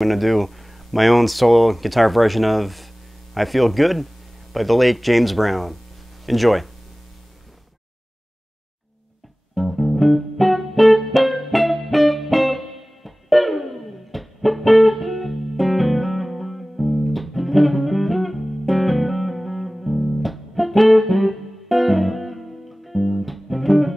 I'm going to do my own solo guitar version of I Feel Good by the late James Brown. Enjoy.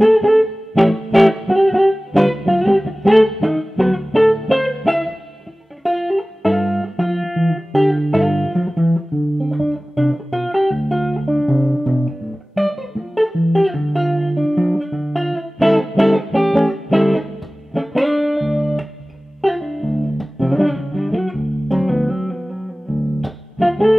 Mm-hmm.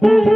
Thank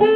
you.